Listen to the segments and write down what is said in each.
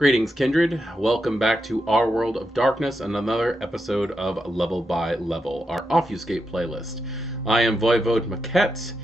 Greetings, Kindred. Welcome back to our World of Darkness and another episode of Level by Level, our Obfuscate playlist. I am Voivode Mekhet,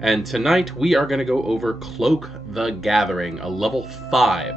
and tonight we are going to go over Cloak the Gathering, a level 5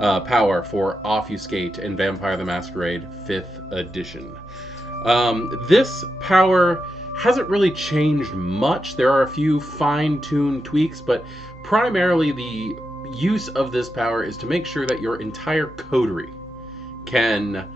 uh, power for Obfuscate in Vampire the Masquerade 5th Edition. Um, this power hasn't really changed much. There are a few fine tuned tweaks, but primarily the use of this power is to make sure that your entire coterie can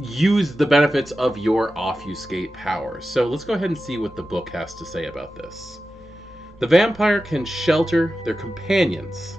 use the benefits of your obfuscate power. So let's go ahead and see what the book has to say about this. The vampire can shelter their companions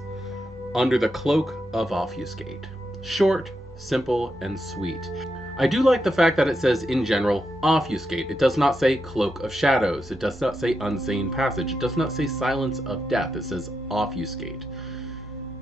under the cloak of obfuscate. Short, simple, and sweet. I do like the fact that it says, in general, Obfuscate. It does not say Cloak of Shadows. It does not say Unseen Passage. It does not say Silence of Death. It says Obfuscate.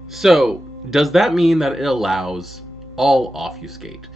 So, does that mean that it allows all Obfuscate?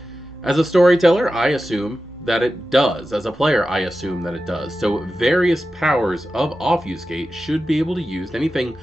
As a storyteller, I assume that it does. As a player, I assume that it does. So, various powers of Obfuscate should be able to use anything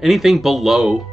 anything below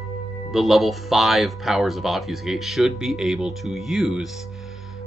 the level 5 powers of Obfuscate should be able to use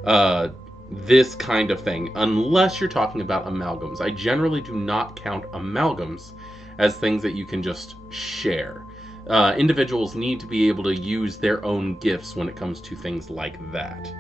uh, this kind of thing, unless you're talking about amalgams. I generally do not count amalgams as things that you can just share. Uh, individuals need to be able to use their own gifts when it comes to things like that.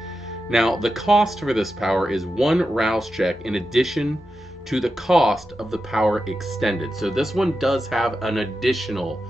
Now, the cost for this power is one rouse check in addition to the cost of the power extended. So this one does have an additional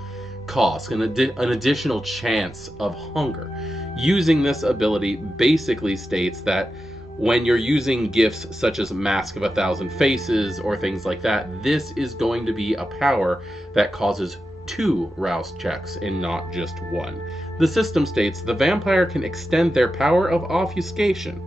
cost, an, adi- an additional chance of hunger using this ability basically states that when you're using gifts such as Mask of a Thousand Faces or things like that, this is going to be a power that causes two rouse checks and not just one. The system states the vampire can extend their power of obfuscation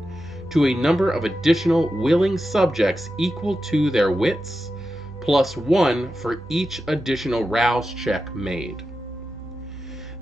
to a number of additional willing subjects equal to their wits, plus one for each additional rouse check made.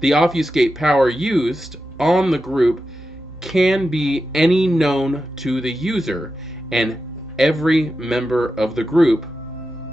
The obfuscate power used on the group can be any known to the user, and every member of the group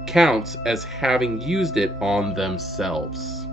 counts as having used it on themselves.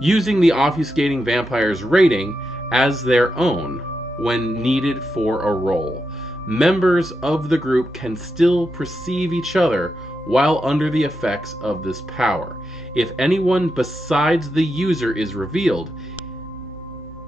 Using the obfuscating vampire's rating as their own when needed for a roll. Members of the group can still perceive each other while under the effects of this power. If anyone besides the user is revealed,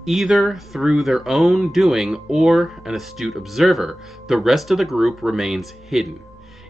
either through their own doing or an astute observer, the rest of the group remains hidden.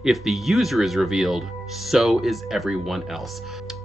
If the user is revealed, so is everyone else.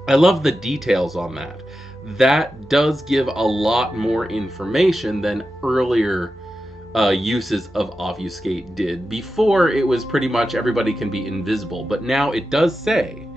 I love the details on that. That does give a lot more information than earlier uh, uses of obfuscate did. Before, it was pretty much everybody can be invisible, but now it does say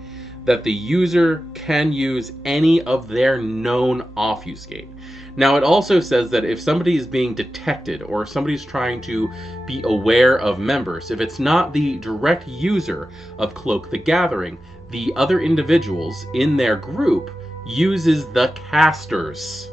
that the user can use any of their known obfuscate. Now, it also says that if somebody is being detected or somebody's trying to be aware of members, if it's not the direct user of Cloak the Gathering, the other individuals in their group uses the caster's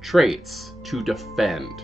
traits to defend.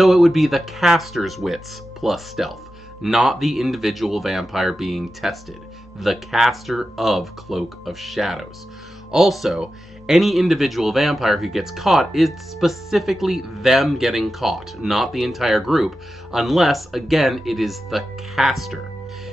So it would be the caster's wits plus stealth, not the individual vampire being tested, the caster of Cloak of Shadows. Also, any individual vampire who gets caught is specifically them getting caught, not the entire group, unless, again, it is the caster.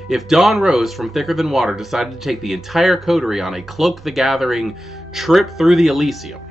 If Dawn Rose from Thicker Than Water decided to take the entire coterie on a Cloak the Gathering trip through the Elysium,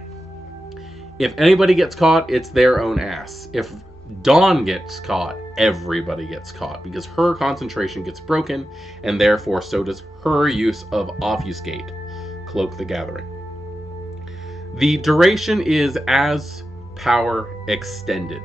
if anybody gets caught, it's their own ass. If Dawn gets caught, everybody gets caught because her concentration gets broken, and therefore so does her use of Obfuscate, Cloak the Gathering. The duration is as power extended.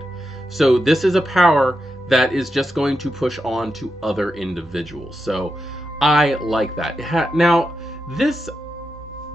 So this is a power that is just going to push on to other individuals. So I like that. Now, this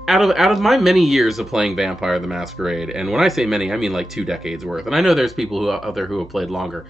out of out of my many years of playing Vampire the Masquerade, and when I say many, I mean like two decades worth. And I know there's people who out there who have played longer,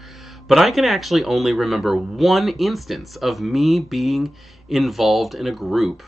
but I can actually only remember one instance of me being involved in a group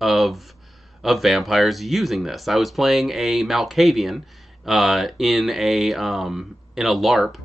of of vampires using this. I was playing a Malkavian uh, in a um, in a LARP,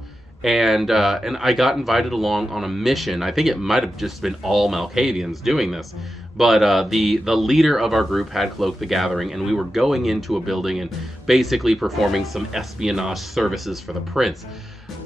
and uh, and I got invited along on a mission. I think it might have just been all Malkavians doing this, But uh, the the leader of our group had Cloak the Gathering, and we were going into a building and basically performing some espionage services for the prince.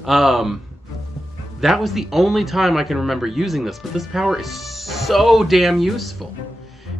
Um, that was the only time I can remember using this, but this power is so damn useful,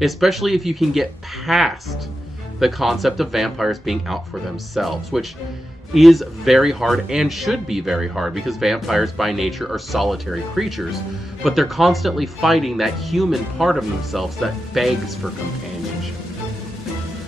especially if you can get past the concept of vampires being out for themselves, which is very hard and should be very hard because vampires by nature are solitary creatures, but they're constantly fighting that human part of themselves that begs for companionship.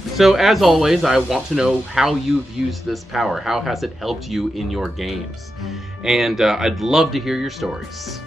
So, as always, I want to know how you've used this power. How has it helped you in your games? And uh, I'd love to hear your stories.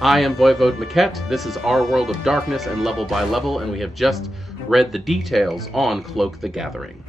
I am Voivode Mekhet. This is Our World of Darkness and Level by Level, and we have just read the details on Cloak the Gathering.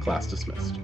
Class dismissed.